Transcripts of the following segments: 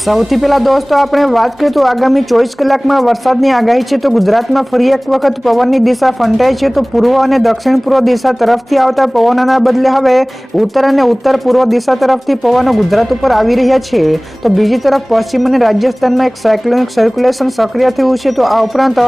સૌથી પહેલાં દોસ્તો, આપણે વાત કરીએ તો આગામી ચોવીસ કલાકમાં વરસાદની આગાહી છે તો ગુજરાતમાં ફરી એક વખત પવનની દિશા ફંટાઈ છે તો પૂર્વ અને દક્ષિણ પૂર્વ દિશા તરફથી આવતા પવનોના બદલે હવે ઉત્તર અને ઉત્તર પૂર્વ દિશા તરફથી પવનો ગુજરાત ઉપર આવી રહ્યા છે. તો બીજી તરફ પશ્ચિમ અને રાજસ્થાનમાં એક સાયક્લોનિક સર્ક્યુલેશન સક્રિય થયું છે તો આ ઉપરાંત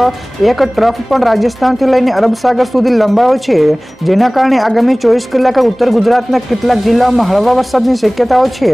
એક ટ્રફ પણ રાજસ્થાનથી લઈને અરબ સાગર સુધી લંબાયો છે. જેના કારણે આગામી ચોવીસ કલાકે ઉત્તર ગુજરાતના કેટલાક જિલ્લાઓમાં હળવા વરસાદની શક્યતાઓ છે.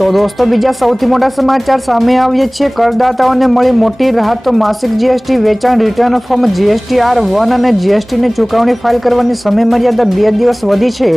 તો દોસ્તો, બીજા સૌથી મોટા સમાચાર સામે આવીએ છીએ. કરદાતાઓને મળી મોટી રાહત તો માસિક જીએસટી વેચાણ return form GST R one અને જીએસટીની ચૂકવણી ફાઇલ કરવાની સમયમર્યાદા બે દિવસ વધી છે.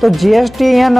તો જીએસટી એન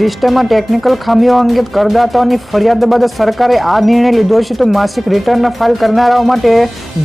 સિસ્ટમમાં ટેકનિકલ ખામીઓ અંગે કરદાતાઓની ફરિયાદ બાદ સરકારે આ નિર્ણય લીધો છે. તો માસિક રિટર્ન ફાઇલ કરનારાઓ માટે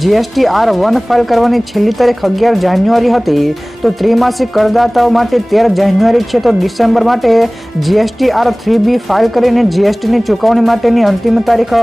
જીએસટી આર વન ફાઇલ કરવાની છેલ્લી તારીખ અગિયાર જાન્યુઆરી હતી. તો ત્રિમાસિક કરદાતાઓ માટે તેર જાન્યુઆરી છે. તો ડિસેમ્બર માટે GST R three B file કરીને જીએસટીની ચૂકવણી માટેની અંતિમ તારીખ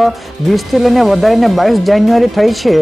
વીસથી લઈને વધારીને બાવીસ જાન્યુઆરી થઈ છે.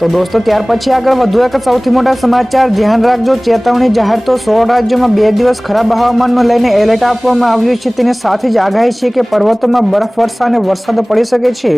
તો દોસ્તો, ત્યાર પછી આગળ વધુ એક સૌથી મોટા સમાચાર. ધ્યાન રાખજો, ચેતવણી જાહેર તો સોળ રાજ્યોમાં બે દિવસ ખરાબ હવામાનને લઈને એલર્ટ આપવામાં આવ્યું છે. તેની સાથે જ આગાહી છે કે પર્વતોમાં બરફ, વર્ષા અને વરસાદ પડી શકે છે.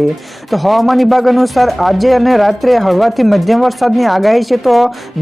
તો હવામાન વિભાગ અનુસાર આજે અને રાત્રે હળવાથી મધ્યમ વરસાદની આગાહી છે. તો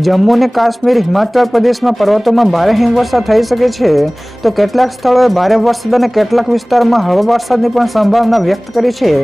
જમ્મુ અને કાશ્મીર, હિમાચલ પ્રદેશમાં પર્વતોમાં ભારે હિમવર્ષા થઈ શકે છે. તો કેટલાક સ્થળોએ ભારે વરસાદ અને કેટલાક વિસ્તારમાં હળવા વરસાદની પણ સંભાવના વ્યક્ત કરી છે.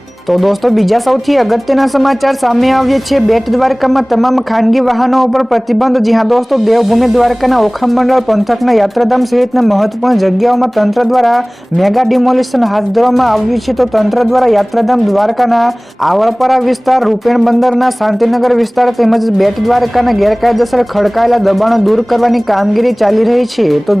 તો દોસ્તો, બીજા સૌથી અગત્યના સમાચાર સામે આવ્યા છે. બેટ દ્વારકામાં તમામ ખાનગી વાહનો ઉપર પ્રતિબંધ. જ્યાં દોસ્તો, દેવભૂમિ દ્વારકાના ઓખમ મંડળ પંથકના યાત્રાધામ સહિતના મહત્વપૂર્ણ જગ્યાઓમાં તંત્ર દ્વારા મેગા ડિમોલિશન હાથ ધરવામાં આવ્યું છે. તો તંત્ર દ્વારા યાત્રાધામ દ્વારકાના આવળપરા વિસ્તાર, રૂપેણ બંદરના શાંતિનગર વિસ્તાર તેમજ બેટ દ્વારકાના ગેરકાયદેસર ખડકાયેલા દબાણો દૂર કરવાની કામગીરી ચાલી રહી છે. તો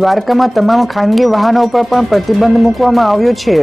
દ્વારકામાં તમામ ખાનગી વાહનો ઉપર પણ પ્રતિબંધ મૂકવામાં આવ્યો છે.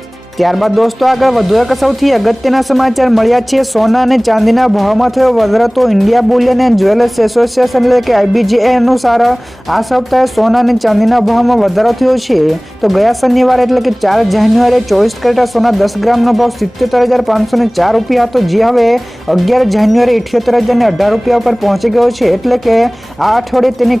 ત્યારબાદ દોસ્તો આગળ વધુ એક સૌથી અગત્યના સમાચાર મળ્યા છે. સોના અને ચાંદીના ભાવમાં થયો વધારો India bullion and jewellers association એટલે કે આઈબીજીએ અનુસાર આ સપ્તાહે સોના અને ચાંદીના ભાવમાં વધારો થયો છે. તો ગયા શનિવારે એટલે કે ચાર જાન્યુઆરીએ ચોવીસ કેરેટ સોના દસ ગ્રામનો ભાવ સિત્તેર હજાર પાંચસો ચાર રૂપિયા હતો. જે હવે અગિયાર જાન્યુઆરી ઇઠ્યોતેર હજાર ને અઢાર રૂપિયા પર પહોંચી ગયો છે. એટલે કે આ અઠવાડિયે તેની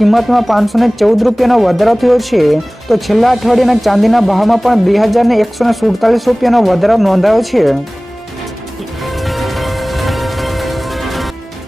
કિંમતમાં પાંચસો ચૌદ રૂપિયાનો વધારો થયો છે. તો છેલ્લા અઠવાડિયાના ચાંદીના ભાવમાં પણ બે હજારને એકસો સુડતાલીસ રૂપિયાનો વધારો નોંધાયો છે.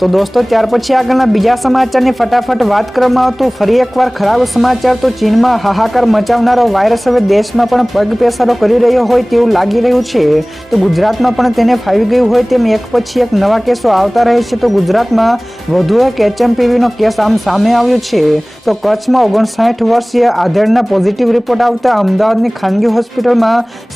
તો દોસ્તો, ત્યાર પછી આગળના બીજા સમાચારની ફટાફટ વાત કરવામાં આવતું. ફરી એકવાર ખરાબ સમાચાર તો ચીનમાં હાહાકાર મચાવનારો વાયરસ હવે દેશમાં પણ પગ પેસારો કરી રહ્યો હોય તેવું લાગી રહ્યું છે. તો ગુજરાતમાં પણ તેને ફાવી ગયું હોય તેમ એક પછી એક નવા કેસો આવતા રહે છે. તો ગુજરાતમાં વધુ એક એચએમપીવીનો કેસ આમ સામે આવ્યો છે. તો કચ્છમાં ઓગણસાઠ વર્ષીય આધેડના પોઝિટિવ રિપોર્ટ આવતા અમદાવાદની ખાનગી હોસ્પિટલમાં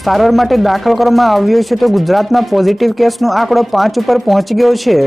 સારવાર માટે દાખલ કરવામાં આવ્યો છે. તો ગુજરાતમાં પોઝિટિવ કેસનો આંકડો પાંચ ઉપર પહોંચી ગયો છે.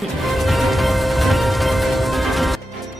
Thank you.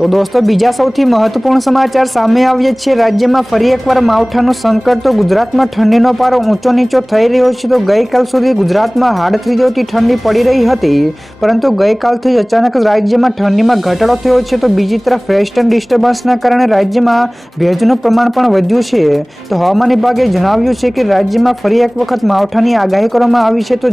તો દોસ્તો, બીજા સૌથી મહત્વપૂર્ણ સમાચાર સામે આવીએ છીએ રાજ્યમાં ફરી એકવાર માવઠાનું સંકટ, તો ગુજરાતમાં ઠંડીનો પારો ઊંચો નીચો થઈ રહ્યો છે, તો ગઈકાલ સુધી ગુજરાતમાં હાડથી જેવી ઠંડી પડી રહી હતી. પરંતુ ગઈકાલથી અચાનક રાજ્યમાં ઠંડીમાં ઘટાડો થયો છે, તો બીજી તરફ વેસ્ટર્ન ડિસ્ટર્બન્સના કારણે રાજ્યમાં ભેજનું પ્રમાણ પણ વધ્યું છે. તો હવામાન વિભાગે જણાવ્યું છે કે રાજ્યમાં ફરી એક વખત માવઠાની આગાહી કરવામાં આવી છે, તો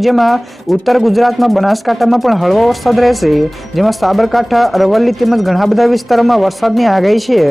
જેમાં ઉત્તર ગુજરાતમાં બનાસકાંઠામાં પણ હળવો વરસાદ રહેશે. જેમાં સાબરકાંઠા, અરવલ્લી તેમજ ઘણા બધા વિસ્તારોમાં વરસાદની આગાહી છે.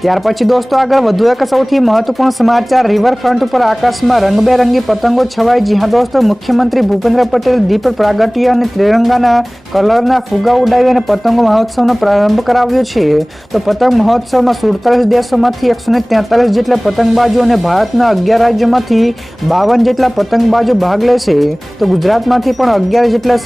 ત્યાર પછી દોસ્તો આગળ વધુ એક સૌથી મહત્વપૂર્ણ સમાચાર રિવરફ્રન્ટ ઉપર આકાશમાં રંગબેરંગી પતંગો છવાય જ્યાં દોસ્તો મુખ્યમંત્રી ભૂપેન્દ્ર પટેલ દીપ પ્રાગટ્ય અને ત્રિરંગાના કલરના ફુગા ઉડાવી અને પતંગો મહોત્સવનો પ્રારંભ કરાવ્યો છે. તો પતંગ મહોત્સવમાં સુડતાલીસ દેશોમાંથી એકસો ને તેતાલીસ જેટલા પતંગબાજો અને ભારતના અગિયાર રાજ્યોમાંથી બાવન જેટલા પતંગબાજો ભાગ લેશે તો ગુજરાતમાંથી પણ અગિયાર જેટલા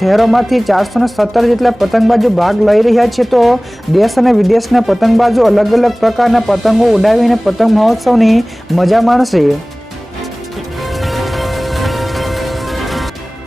શહેરોમાંથી ચારસો ને સત્તર જેટલા પતંગબાજો ભાગ લઈ રહ્યા છે. તો દેશ અને વિદેશના પતંગબાજો અલગ અલગ પ્રકારના પતંગો ઉડાવીને પતંગ મહોત્સવની મજા માણશે.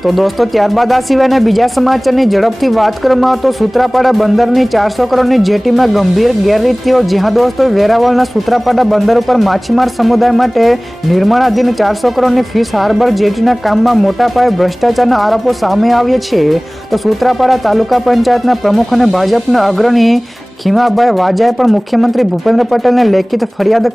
તો દોસ્તો, ત્યારબાદ આ સિવાયના બીજા સમાચારની ઝડપથી વાત કરવામાં તો સૂત્રાપાડા બંદરની ચારસો કરોડની જેટીમાં ગંભીર ગેરરીતિઓ, જ્યાં દોસ્તો વેરાવળના સૂત્રાપાડા બંદર ઉપર માછીમાર સમુદાય માટે નિર્માણાધીન ચારસો કરોડની ફિશ હાર્બર જેટીના કામમાં મોટા પાયે ભ્રષ્ટાચારના આરોપો સામે આવ્યા છે. તો સૂત્રાપાડા તાલુકા પંચાયતના પ્રમુખ અને ભાજપના અગ્રણી ખીમાભાઈ વાજાએ પણ મુખ્યમંત્રી ભૂપેન્દ્ર પટેલને લેખિત ફરિયાદ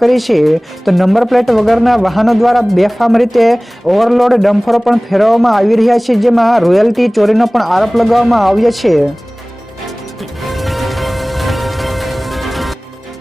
કરી છે. તો નંબર પ્લેટ વગરના વાહનો દ્વારા બેફામ રીતે ઓવરલોડ ડમ્ફરો પણ ફેરવવામાં આવી રહ્યા છે, જેમાં રોયલ્ટી ચોરીનો પણ આરોપ લગાવવામાં આવ્યો છે.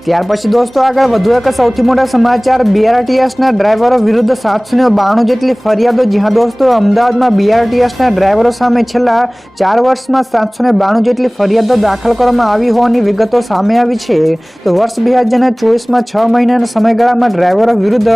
ત્યાર પછી દોસ્તો આગળ વધુ એક સૌથી મોટા સમાચાર. બીઆરટીએસના ડ્રાઈવરો વિરુદ્ધ સાતસો બાણું જેટલી ફરિયાદો જ્યાં દોસ્તો અમદાવાદમાં બીઆરટીએસના ડ્રાઈવરો સામે છેલ્લા ચાર વર્ષમાં સાતસો બાણું જેટલી ફરિયાદો દાખલ કરવામાં આવી હોવાની વિગતો સામે આવી છે. તો વર્ષ બે હજાર ચોવીસમાં છ મહિનાના સમયગાળામાં ડ્રાઈવરો વિરુદ્ધ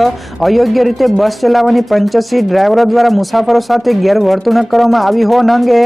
અયોગ્ય રીતે બસ ચલાવવાની પંચ્યાસી ડ્રાઈવરો દ્વારા મુસાફરો સાથે ગેરવર્તણૂક કરવામાં આવી હોવાના અંગે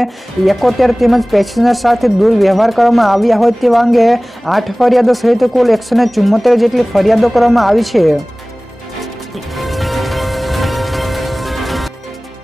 એકોતેર તેમજ પેસેન્જર સાથે દુર્વ્યવહાર કરવામાં આવ્યા હોય તેવા અંગે આઠ ફરિયાદો સહિત કુલ એકસો ચુમ્મોતેર જેટલી ફરિયાદો કરવામાં આવી છે.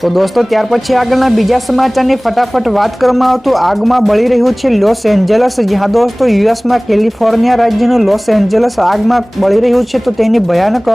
તો દોસ્તો, ત્યાર પછી આગળના બીજા સમાચારની ફટાફટ વાત કરવામાં આવતું. આગમાં બળી રહ્યું છે લોસ એન્જલસ. જ્યાં દોસ્તો, યુએસમાં કેલિફોર્નિયા રાજ્યનું લોસ એન્જલસ આગમાં બળી રહ્યું છે, તો તેની ભયાનક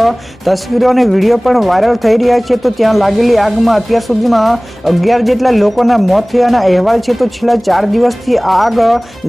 તસવીરો અને વીડિયો પણ વાયરલ થઈ રહ્યા છે. તો ત્યાં લાગેલી આગમાં અત્યાર સુધીમાં અગિયાર જેટલા લોકોના મોત થયાના અહેવાલ છે, તો છેલ્લા ચાર દિવસથી આગ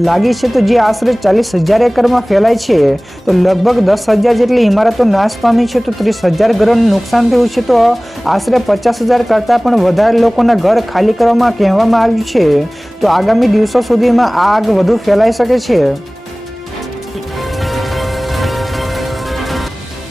લાગી છે, તો જે આશરે ચાલીસ હજાર એકરમાં ફેલાય છે. તો લગભગ દસ હજાર જેટલી ઇમારતો નાશ પામી છે, તો ત્રીસ હજાર ઘરોનું નુકસાન થયું છે, તો આશરે પચાસ હજાર કરતાં પણ વધારે લોકોના ઘર ખાલી કરવામાં કહેવામાં આવ્યું છે. તો આગામી દિવસો સુધીમાં આગ વધુ ફેલાઈ શકે છે.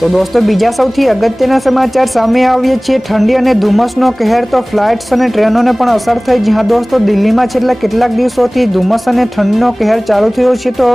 તો દોસ્તો, બીજા સૌથી અગત્યના સમાચાર સામે આવીએ છીએ. ઠંડી અને ધુમ્મસનો કહેર તો ફ્લાઇટ્સ અને ટ્રેનોને પણ અસર થઈ. જ્યાં દોસ્તો, દિલ્હીમાં છેલ્લા કેટલાક દિવસોથી ધુમ્મસ અને ઠંડીનો કહેર ચાલુ થયો છે, તો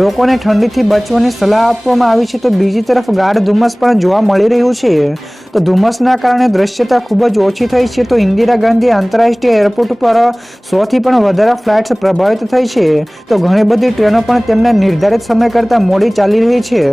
લોકોને ઠંડીથી બચવાની સલાહ આપવામાં આવી છે. તો બીજી તરફ ગાઢ ધુમ્મસ પણ જોવા મળી રહ્યું છે. તો ધુમ્મસના કારણે દ્રશ્યતા ખૂબ જ ઓછી થઈ છે. તો ઇન્દિરા ગાંધી આંતરરાષ્ટ્રીય એરપોર્ટ પર સોથી પણ વધારે ફ્લાઇટ્સ પ્રભાવિત થઈ છે. તો ઘણી બધી ટ્રેનો પણ તેમના નિર્ધારિત સમય કરતાં મોડી ચાલી રહી છે.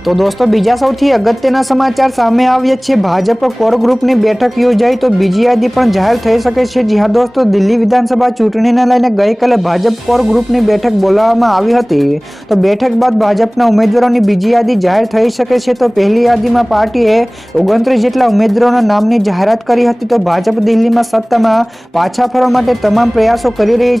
તો દોસ્તો, બીજા સૌથી અગત્યના સમાચાર સામે આવ્યા છે. ભાજપ કોર ગ્રુપની બેઠક યોજાઈ તો બીજી યાદી પણ જાહેર થઈ શકે છે. જ્યાં દોસ્તો, દિલ્હી વિધાનસભા ચૂંટણીને લઈને ગઈકાલે ભાજપ કોર ગ્રુપની બેઠક બોલાવવામાં આવી હતી. તો બેઠક બાદ ભાજપના ઉમેદવારોની બીજી યાદી જાહેર થઈ શકે છે. તો પહેલી યાદીમાં પાર્ટીએ ઓગણત્રીસ જેટલા ઉમેદવારોના નામની જાહેરાત કરી હતી. તો ભાજપ દિલ્હીમાં સત્તામાં પાછા ફરવા માટે તમામ પ્રયાસો કરી રહી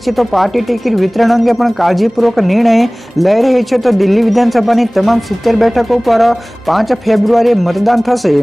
છે. તો પાર્ટી ટિકિટ વિતરણ અંગે પણ કાળજીપૂર્વક નિર્ણય લઈ રહી છે. તો દિલ્હી વિધાનસભાની તમામ સિત્તેર બેઠકો પર પાંચ ફેબ્રુઆરીએ મતદાન થશે.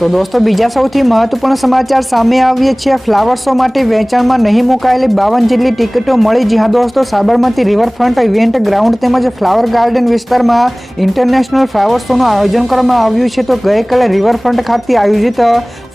તો દોસ્તો, બીજા સૌથી મહત્વપૂર્ણ સમાચાર સામે આવીએ છીએ. ફ્લાવર શો માટે વેચાણમાં નહીં મુકાયેલી બાવન જેટલી ટિકિટો મળી. જ્યાં દોસ્તો, સાબરમતી રિવરફ્રન્ટ ઇવેન્ટ ગ્રાઉન્ડ તેમજ ફ્લાવર ગાર્ડન વિસ્તારમાં ઇન્ટરનેશનલ ફ્લાવર શોનું આયોજન કરવામાં આવ્યું છે. તો ગઈકાલે રિવરફ્રન્ટ ખાતે આયોજિત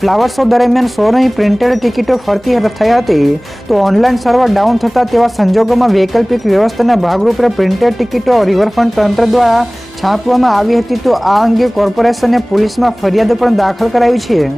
ફ્લાવર શો દરમિયાન શોની પ્રિન્ટેડ ટિકિટો ફરતી થઈ હતી. તો ઓનલાઈન સર્વર ડાઉન થતા તેવા સંજોગોમાં વૈકલ્પિક વ્યવસ્થાના ભાગરૂપે પ્રિન્ટેડ ટિકિટો રિવરફ્રન્ટ તંત્ર દ્વારા છાપવામાં આવી હતી. તો આ અંગે કોર્પોરેશને પોલીસમાં ફરિયાદ પણ દાખલ કરાવી છે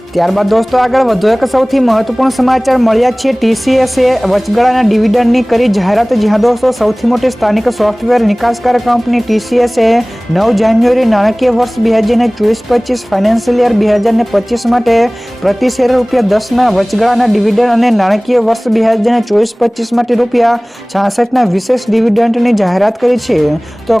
ત્યારબાદ દોસ્તો આગળ વધુ એક સૌથી મહત્વપૂર્ણ સમાચાર મળ્યા છે. ટીસીએસએ વચગાળાના ડિવિડન્ડની કરી જાહેરાત, જ્યાં દોસ્તો સૌથી મોટી સ્થાનિક સોફ્ટવેર નિકાસકાર કંપની ટીસીએસે નવ જાન્યુઆરી નાણાકીય વર્ષ બે હજાર ચોવીસ પચીસ ફાઇનાન્શિયલ યર બે હજાર પચીસ માટે પ્રતિ શેર રૂપિયા દસના વચગાળાના ડિવિડન્ડ અને નાણાકીય વર્ષ બે હજાર ચોવીસ પચીસ માટે રૂપિયા છાસઠના વિશેષ ડિવિડન્ડની જાહેરાત કરી છે. તો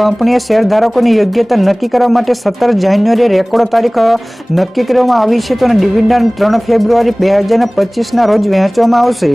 કંપનીએ શેરધારકોની યોગ્યતા નક્કી કરવા માટે સત્તર જાન્યુઆરી રેકોર્ડ તારીખ નક્કી કરવામાં આવી છે. તો ડિવિડન્ડ ત્રણ ફેબ્રુઆરી બે હજાર પચીસના રોજ વહેંચવામાં આવશે.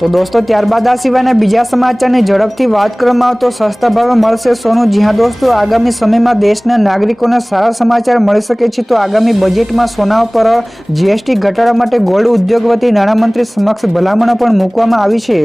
તો દોસ્તો, ત્યારબાદ આ સિવાયના બીજા સમાચારની ઝડપથી વાત કરવામાં આવે તો સસ્તા ભાવે મળશે સોનું. જ્યાં દોસ્તો, આગામી સમયમાં દેશના નાગરિકોને સારા સમાચાર મળી શકે છે. તો આગામી બજેટમાં સોના પર જીએસટી ઘટાડવા માટે ગોલ્ડ ઉદ્યોગ વતી નાણામંત્રી સમક્ષ ભલામણો પણ મૂકવામાં આવી છે.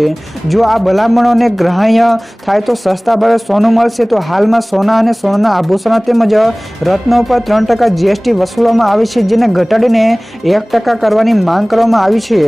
જો આ ભલામણોને ગ્રાહ્ય થાય તો સસ્તા ભાવે સોનું મળશે. તો હાલમાં સોના અને સોનાના આભૂષણો તેમજ રત્નો પર ત્રણ ટકા જીએસટી વસૂલવામાં આવે છે, જેને ઘટાડીને એક ટકા કરવાની માંગ કરવામાં આવી છે.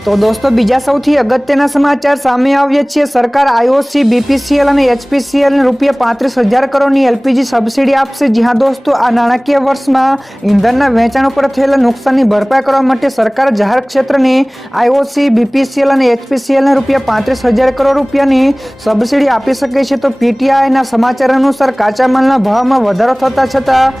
તો દોસ્તો, બીજા સૌથી અગત્યના સમાચાર સામે આવ્યા છે. સરકાર આઈઓસી, બીપીસીએલ અને એચપીસીએલને રૂપિયા પાંત્રીસ હજાર કરોડની એલપીજી સબસિડી આપશે. જ્યાં દોસ્તો, આ નાણાકીય વર્ષમાં ઇંધણના વેચાણ ઉપર થયેલા નુકસાનની ભરપાઈ કરવા માટે સરકાર જાહેર ક્ષેત્રને આઈઓસી, બીપીસીએલ અને એચપીસીએલને રૂપિયા પાંત્રીસ હજાર કરોડ રૂપિયાની સબસિડી આપી શકે છે. તો પીટીઆઈના સમાચાર અનુસાર કાચા માલના ભાવમાં વધારો થતાં છતાં,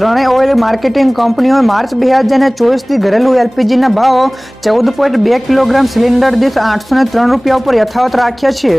ત્રણેય ઓઇલ માર્કેટિંગ કંપનીઓએ માર્ચ બે હજાર ચોવીસથી ઘરેલું એલપીજીના ભાવ ચૌદ પોઈન્ટ બે કિલોગ્રામ સિલિન્ડર દીઠ આઠસો ને ત્રણ રૂપિયા ઉપર યથાવત રાખ્યા છે